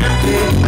ter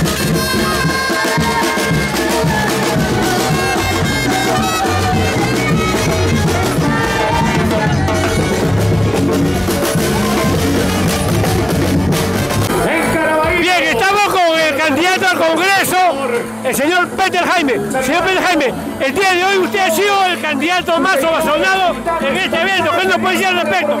el señor Peter Jaime. Señor Peter Jaime, el día de hoy usted ha sido el candidato más ovazonado en este evento. ¿Qué nos puede decir al respecto?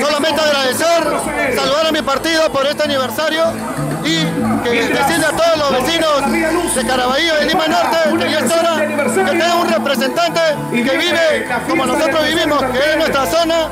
Solamente agradecer, saludar a mi partido por este aniversario y que decirle a todos los vecinos de Caraballo y Lima Norte que ya es hora que tenga un representante que vive como nosotros vivimos, que es nuestra zona,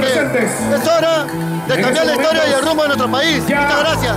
que es hora de cambiar la historia y el rumbo de nuestro país. Muchas gracias.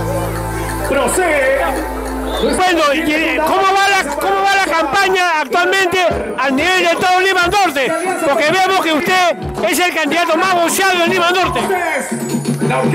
Bueno, ¿y ¿cómo va, la, ¿cómo va la campaña actualmente a nivel de todo Lima Norte? Porque vemos que usted es el candidato más boceado en Lima Norte.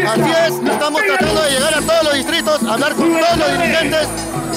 Así es, estamos tratando de llegar a todos los distritos, hablar con todos los dirigentes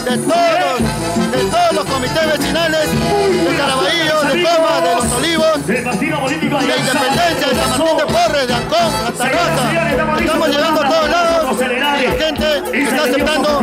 de todos los, de todos los comités vecinales de Caraballo, de Toma, de Los Olivos, de Independencia, de San Martín de Porres, de Ancón, Santa Rosa. Estamos llegando a todos lados y la gente está aceptando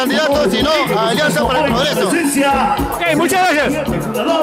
candidato, sino a Alianza para el Progreso. Ok, muchas gracias.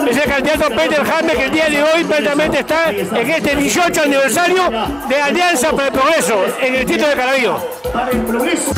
Es el candidato Peter Jaime que el día de hoy prácticamente está en este 18 aniversario de Alianza para el Progreso en el distrito de Caraballo. Para el progreso.